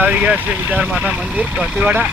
આવી ગયા છે વિચાર માતા મંદિર ધોતીવાડા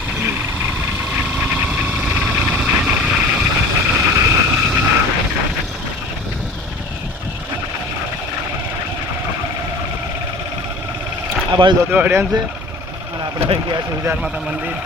આ બાજુ ધોતીવાડિયા છે. અને આપણે આવી ગયા છે વિચાર માતા મંદિર.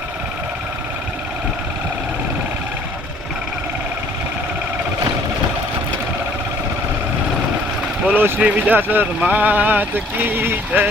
બોલો શ્રી વિજાસર માત કી જય.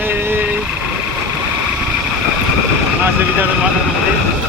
આ છે વિજાસર માતા મંદિર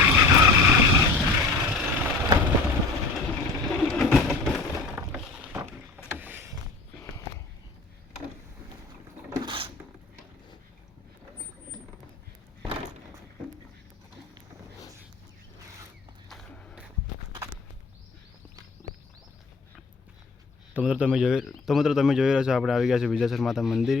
તો મિત્રો તમે જોઈ તો મિત્રો તમે જોઈ રહ્યા છો આપણે આવી ગયા છે વિજાસર માતા મંદિર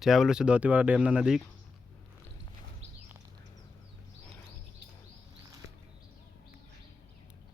જે આવેલું છે દોતીવાડા ડેમના નજીક.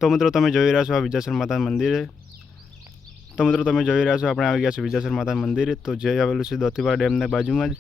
તો મિત્રો તમે જોઈ રહ્યા છો આ વિજાસર માતા મંદિરે. તો મિત્રો તમે જોઈ રહ્યા છો આપણે આવી ગયા છે વિજાસર માતા મંદિરે. તો જે આવેલું છે દોતીવાડા ડેમના બાજુમાં જ.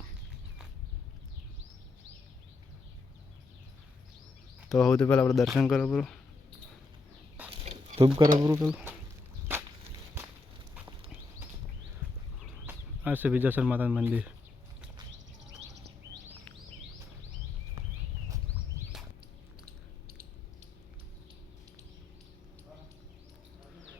તો સૌથી પહેલાં આપણે દર્શન કરો પૂરું ધૂપ કરો પૂરું પેલું. આ છે વિજાસર માતાનું મંદિર.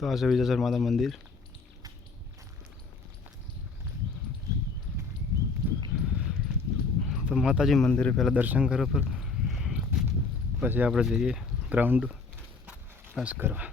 તો આ છે વિજાસર માતા મંદિર તો માતાજી મંદિરે પહેલાં દર્શન કરો પર પછી આપણે જઈએ ગ્રાઉન્ડ પાસ કરવા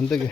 안 되게.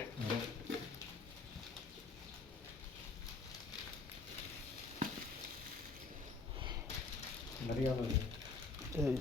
날이가 나. 예.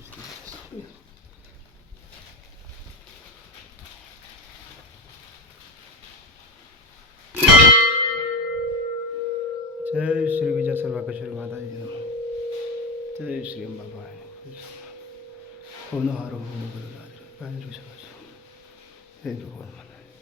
जय श्री विजय सर्वा का श्री माता जी જય શ્રી અંબા ભવાની ઓનો હારો ઓનો ગુરુ રાજુ રાજુ સવાસો હે ભગવાન માતાજી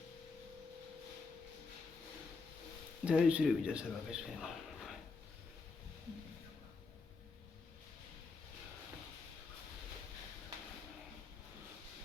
જય શ્રી વિજય સર્વાકેશ્વર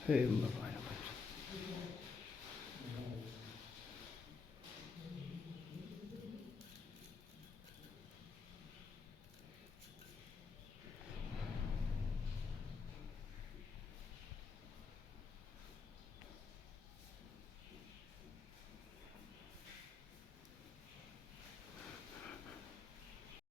હે અંબા ભવાની